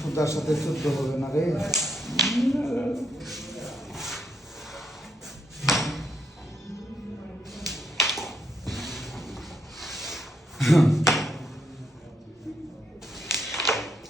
সুদার সাথে যুদ্ধ হবে না রে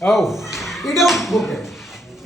ও এটাও ওকে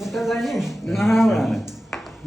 এটা জানি না না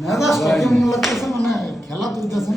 মেজাজটা কেমন লাগতেছে মানে খেলা তুলতেছে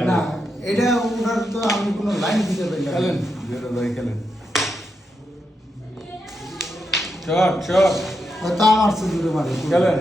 না এটা ওনার তো আমি কোনো লাইন দিতে পারি না। খেলেন। শর্ট শর্ট হয়তো আমার সে দূরে মারে খেলেন।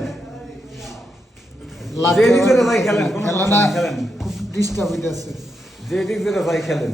যে দিকে পারে। ভাই খেলেন, কোনো খেলাটা খেলেন। খুব ডিস্টার্ব হইতেছে যে দিক দিয়ে ভাই খেলেন।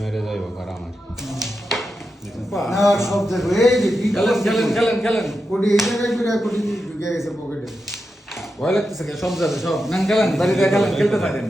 মেরে যাইব ঘর আমার না সব দেখো এই যে খেলেন খেলেন খেলেন খেলেন। কোটি এই জায়গায় করে কোটি ঢুকে গেছে পকেটে ভয় লাগতেছে কে? সব যাবে সব। না খেলেন? বাড়িতে খেলেন খেলতে থাকেন।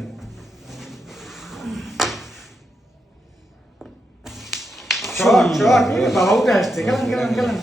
শর্ট শর্ট বাবা উঠে আসছে। খেলেন খেলেন খেলেন।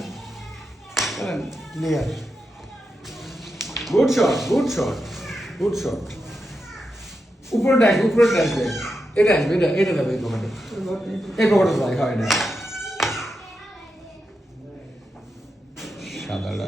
খেলেন। Clear good shot good shot good shot উপরে আসবে উপরে আসবে এটা আসবে এটা এটা যাবে এই পকেটে এই পকেটে হয় সাদাটা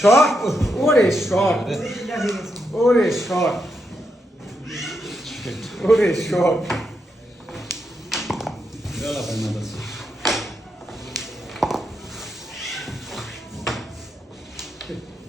শট ওরে শট ওরে শট ওরে শট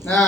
না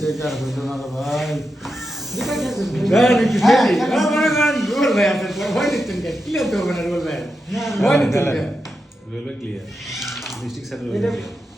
চেকার হইতো না রে ভাই হ্যাঁ নাকি ফেলি না মনে করেন গোল ভাই আপনার ভয় নিচ্ছেন কে ক্লিয়ার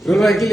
গোল ভাই কে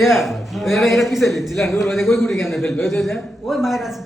ভাই কই গুড়ি কেমনে ফেলবে? ওই তো ওই বাইরে আছে।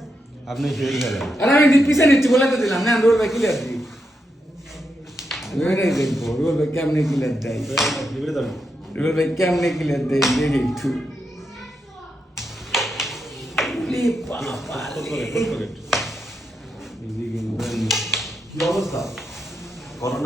আপনি ফেল খেলেন। আর আমি দি- নিচ্ছি বলে তো দিলাম না রোল ভাই ক্লিয়ার দিই। এটাই দেখব রোল ভাই কেমনে ক্লিয়ার দেয়। লিবরে ভাই কেমনে ক্লিয়ার দেয় দেখি একটু।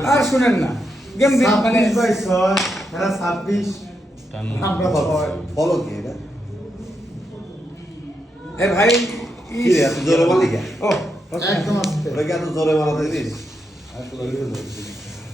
আর শুনেন না গেম মানে ছাব্বিশ বাই ছয় এরা ছাব্বিশ। আমরা ছয় কি এটা? এ ভাই কি রে এত জোরে বলি কে? ও একদম আসতে জোরে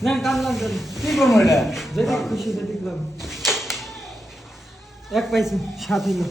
না কি করব এটা? যেটা খুশি এক পাইছি সাত হইল।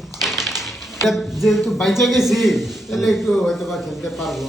যেহেতু বাইচে গেছি তাহলে একটু হয়তো বা খেলতে পারব।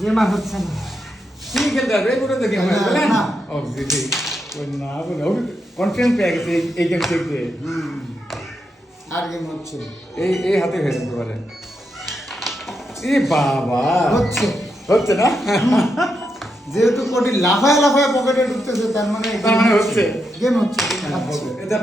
যে মার হচ্ছে না। কি খেলতে হবে পুরো দেখে না, না। ও না বলে ওই কনফিডেন্স পেয়ে গেছে এই- গেম থেকে আর গেম হচ্ছে। এই এই হাতে হয়ে যেতে পারে এ বাবা। হচ্ছে। হচ্ছে না? যেহেতু কোটি লাফায় লাফায় পকেটে ঢুকতেছে তার মানে তার মানে হচ্ছে। গেম হচ্ছে এটা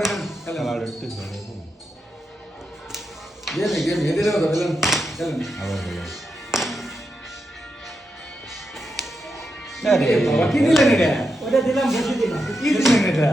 একটু গেম যাব খেলেন। খেলেন। আবার এ বাবা কি দিলেন এটা? ওটা দিলাম কি দিলেন এটা?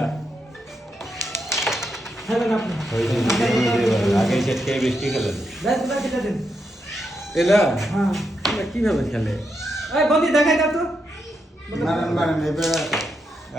হ্যাঁ। কীভাবে খেলে? ওই দেখাই দাও তো। মারেন মারেন এবার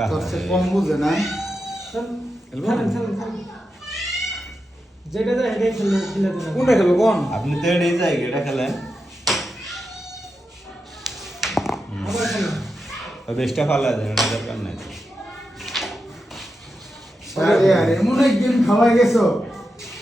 তোর কম বুঝে না। যেটা যায় এটাই খেলে খেলে কোনটা খেলব কোন? আপনি তো এটাই যাই এটা খেলেন। বেশটা ফালা দেন দরকার নাই। এমন এক গেম খাওয়াই গেছো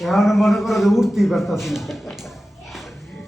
এখন মনে করো যে উঠতেই পারতাছি না।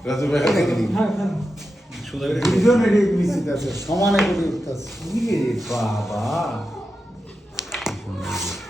রাজু ভাই হ্যাঁ আছে সমানে করে উঠতেছে। বাবা?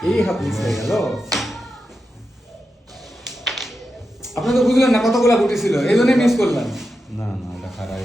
এই হাত মিস হয়ে গেল। আপনি তো বুঝলেন না কতগুলা গুটি ছিল এই জন্যই মিস করলাম। না না এটা খারাপ।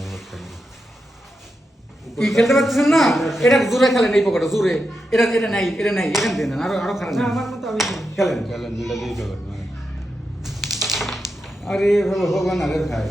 কি খেলতে পারতেছেন না? এটা জোরে খেলেন এই পকেটে জোরে। এটা এটা নাই এটা নাই এখান দেন আরও আরও খারাপ না আমার মতো আমি খেলেন। খেলেন দুটা দিয়ে পেপার আরে এভাবে হবে না রে ভাই।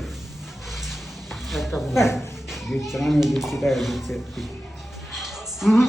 একটা। হ্যাঁ, দিচ্ছে না আমি দিচ্ছি তাই দিচ্ছে। হুম।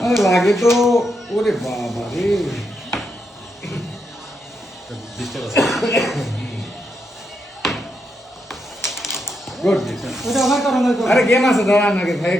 আরে লাগে তো ওরে বাবা রে। আরে গেম আছে দাঁড়ান আগে ভাই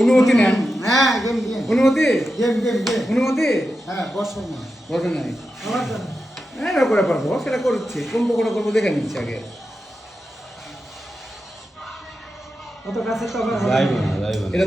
অনুমতি নেন। হ্যাঁ গেম গেম অনুমতি? গেম গেম গেম অনুমতি? হ্যাঁ বসো না। বসে নাই। হ্যাঁ এটা করে পারব সেটা করছি। কোন পকোড়া করব দেখে নিচ্ছি আগে। অত কাছে তো আবার না। এটা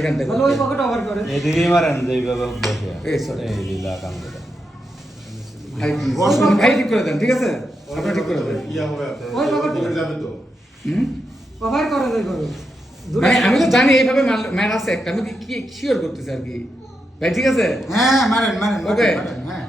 এখান থেকে। ওই পকেট ওভার করে। এদিকেই মারেন যেইভাবে বসে এই, sorry. এই দিলা কাম করে ভাই ভাই ঠিক করে দেন ঠিক আছে? ঠিক করে দেন। ইয়া হবে ওই যাবে তো। হুম? করে করো। মানে আমি তো জানি এইভাবে ম্যান আছে একটা। আমি কি শিওর করতেছি আর কি? ভাই ঠিক আছে? হ্যাঁ মারেন মারেন ওকে হ্যাঁ।